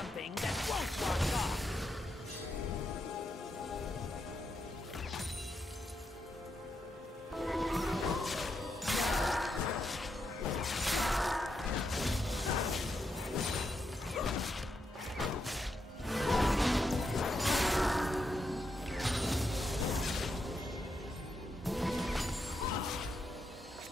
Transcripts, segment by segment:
something that won't wash off.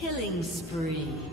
Killing spree.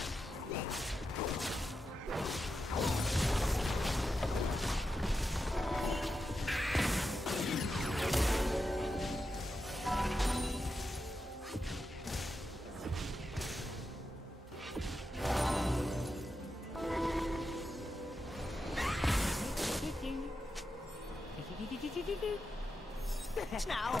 Now.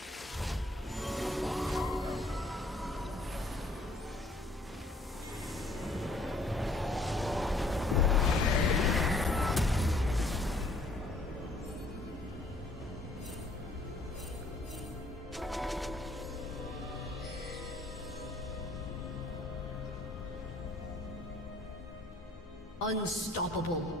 Unstoppable.